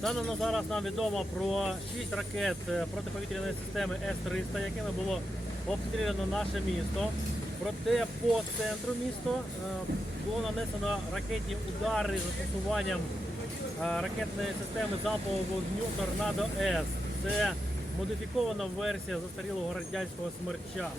Станом на зараз нам відомо про 6 ракет е, протиповітряної системи С-300, якими було обстріляно наше місто. Проте по центру міста е, було нанесено ракетні удари з застосуванням е, ракетної системи залпового вогню Торнадо С. Це модифікована версія застарілого радянського смерча.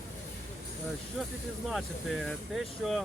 Що слід відзначити? Те, що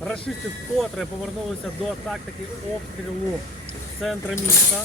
рашисти вкотре повернулися до тактики обстрілу центру міста.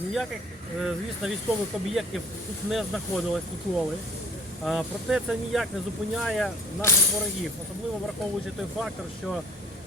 Ніяких, е, звісно, військових об'єктів тут не знаходилось ніколи. Проте це ніяк не зупиняє наших ворогів, особливо враховуючи той фактор, що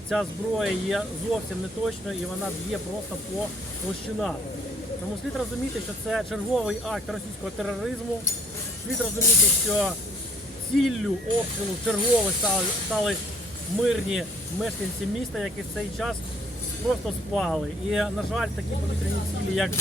ця зброя є зовсім неточною і вона б'є просто по площинах. Тому слід розуміти, що це черговий акт російського тероризму. Слід розуміти, що ціллю обстрілу чергово стали, стали мирні мешканці міста, які в цей час просто спали. І, на жаль, такі повітряні цілі, як е,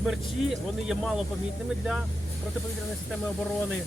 смерчі, вони є малопомітними для протиповітряної системи оборони. Е,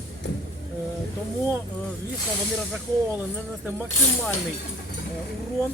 тому, е, звісно, вони розраховували нанести максимальний урон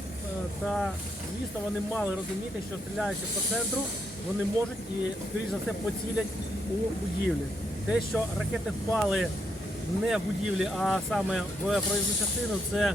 та, звісно, вони мали розуміти, що стріляючи по центру, вони можуть і, скоріш за все, поцілять у будівлі. Те, що ракети впали не в будівлі, а саме в проїзну частину, це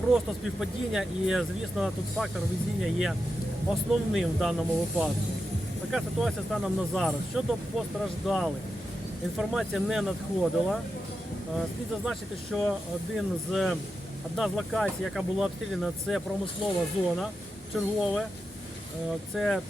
просто співпадіння і, звісно, тут фактор везіння є основним в даному випадку. Така ситуація станом на зараз. Щодо постраждалих, інформація не надходила. Е, Слід зазначити, що один з, одна з локацій, яка була обстріляна, це промислова зона чергове. Е, Це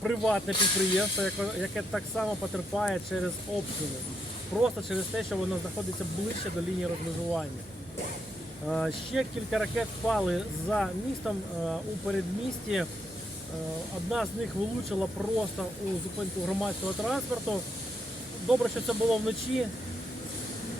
приватне підприємство, яке так само потерпає через обстріли. Просто через те, що воно знаходиться ближче до лінії розмежування. Е, Ще кілька ракет впали за містом е, у передмісті. Е, Одна з них влучила просто у зупинку громадського транспорту. Добре, що це було вночі,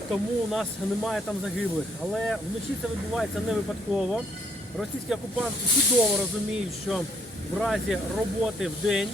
тому у нас немає там загиблих. Але вночі це відбувається не випадково. Російські окупанти чудово розуміють, що в разі роботи в день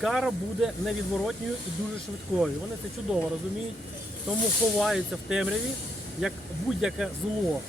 кара буде невідворотньою і дуже швидкою. Вони це чудово розуміють, тому ховаються в темряві як будь-яке зло.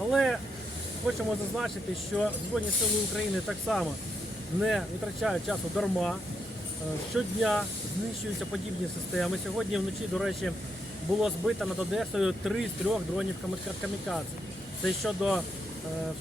Але хочемо зазначити, що Збройні Сили України так само не витрачають часу дарма. Е, Щодня знищуються подібні системи. Сьогодні вночі, до речі, було збито над Одесою три з трьох дронів камікадзе. Це щодо е,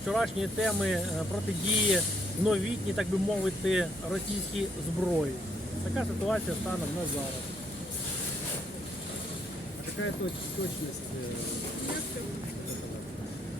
вчорашньої теми е, протидії новітній, так би мовити, російській зброї. Така ситуація станом на зараз. А какая точ- точность э, торнадо С? Е,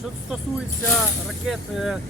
Що стосується ракет е, е,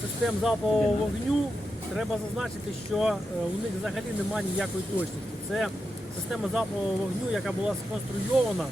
систем залпового вогню, треба зазначити, що е, у них взагалі немає ніякої точності. Це система залпового вогню, яка була сконструйована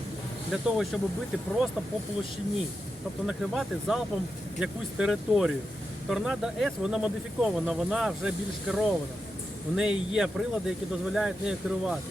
для того, щоб бити просто по площині, тобто накривати залпом якусь територію. Торнадо С вона модифікована, вона вже більш керована. У неї є прилади, які дозволяють нею керувати.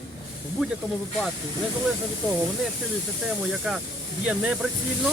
В будь-якому випадку, незалежно від того, вони обстрілюють систему, яка б'є неприцільно.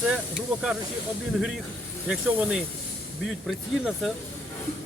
Це, грубо кажучи, один гріх. Якщо вони б'ють прицільно, це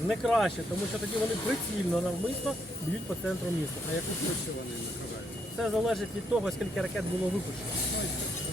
не краще, тому що тоді вони прицільно навмисно б'ють по центру міста. А яку площу вони накривають? Це залежить від того, скільки ракет було випущено.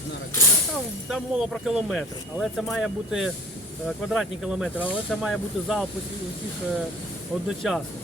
Одна ракета. Там, там мова про кілометри, але це має бути е, квадратні кілометри, але це має бути залп усіх е, одночасно.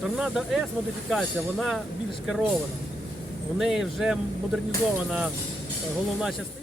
Торнадо С модифікація, вона більш керована. У неї вже модернізована головна частина.